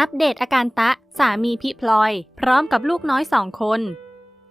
อัปเดตอาการตะสามีพี่พลอย พร้อมกับลูกน้อยสองคน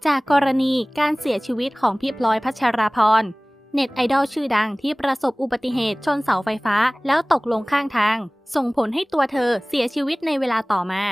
จากกรณีการเสียชีวิตของพี่พลอยพัชราพรเน็ตไอดอลชื่อดังที่ประสบอุบัติเหตุชนเสาไฟฟ้าแล้วตกลงข้างทาง ส่งผลให้ตัวเธอเสียชีวิตในเวลาต่อมา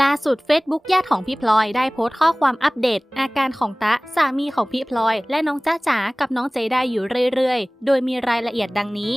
ล่าสุด Facebook ญาติของพี่พลอยได้โพสต์ข้อความอัปเดต อาการของตะสามีของพี่พลอย และน้องจ้าจ๋ากับน้องเจได้อยู่เรื่อยๆ โดยมีรายละเอียดดังนี้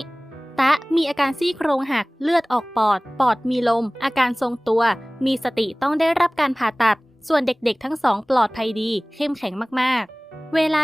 ตะมีอาการซี่โครงหัก เลือดออกปอด ปอดมีลม อาการทรงตัว มีสติต้องได้รับการผ่าตัด ส่วนเด็กๆ ทั้งสองปลอดภัยดี เข้มแข็งมากๆเวลา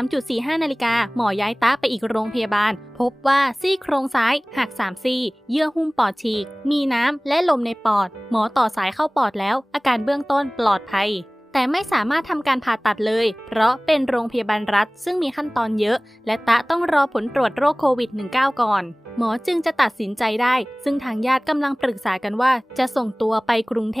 03.45 นาฬิกา หมอย้ายตาไปอีกโรงพยาบาล พบว่าซี่โครงซ้ายหัก 3 ซี่ เยื่อหุ้มปอดฉีก มีน้ำและลมในปอด หมอต่อสายเข้าปอดแล้ว อาการเบื้องต้นปลอดภัย แต่ไม่สามารถทำการผ่าตัดเลย เพราะเป็นโรงพยาบาลรัฐ ซึ่งมีขั้นตอนเยอะ และตะต้องรอผลตรวจโรคโควิด -19 ก่อน หมอจึงจะตัดสินใจได้ ซึ่งทางญาติกำลังปรึกษากันว่า จะส่งตัวไปกรุงเท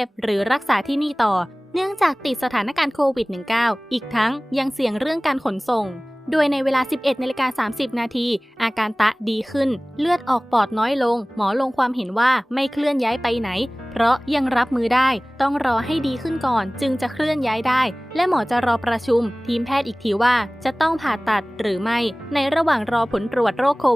พหรือรักษาที่นี่ต่อ เนื่องจากติดสถานการณ์โควิด -19 อีกทั้งยังเสี่ยงเรื่องการขนส่งโดยในเวลา 11นาฬิกา30 นาที อาการตะดีขึ้น เลือดออกปอดน้อยลง หมอลงความเห็นว่าไม่เคลื่อนย้ายไปไหน เพราะยังรับมือได้ต้องรอให้ดีขึ้นก่อนจึงจะเคลื่อนย้ายได้ และหมอจะรอประชุม ทีมแพทย์อีกทีว่าจะต้องผ่าตัดหรือไม่ ในระหว่างรอผลตรวจโรคโค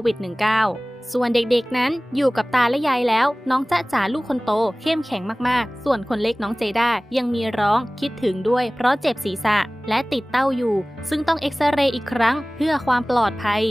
วิด -19 ส่วนเด็กๆนั้นอยู่กับตาและยายแล้ว น้องจ๊ะจ๋าลูกคนโต เข้มแข็งมากๆ ส่วนคนเล็กน้องเจด้ายังมีร้องคิดถึงด้วย เพราะเจ็บศีรษะและติดเต้าอยู่ ซึ่งต้องเอ็กซเรย์อีกครั้งเพื่อความปลอดภัย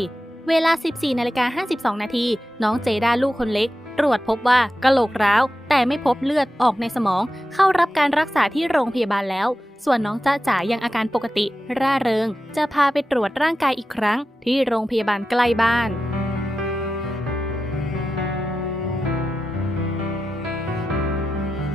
เวลา 14นาฬิกา52 นาที น้องเจด้าลูกคนเล็ก ตรวจพบว่ากะโหลกร้าว แต่ไม่พบเลือดออกในสมอง เข้ารับการรักษาที่โรงพยาบาลแล้ว ส่วนน้องจ้าจ๋ายังอาการปกติ ร่าเริง จะพาไปตรวจร่างกายอีกครั้ง ที่โรงพยาบาลใกล้บ้าน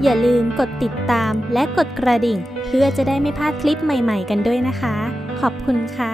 อย่าลืมกดติดตามและกดกระดิ่ง เพื่อจะได้ไม่พลาดคลิปใหม่ๆกันด้วยนะคะ ขอบคุณค่ะ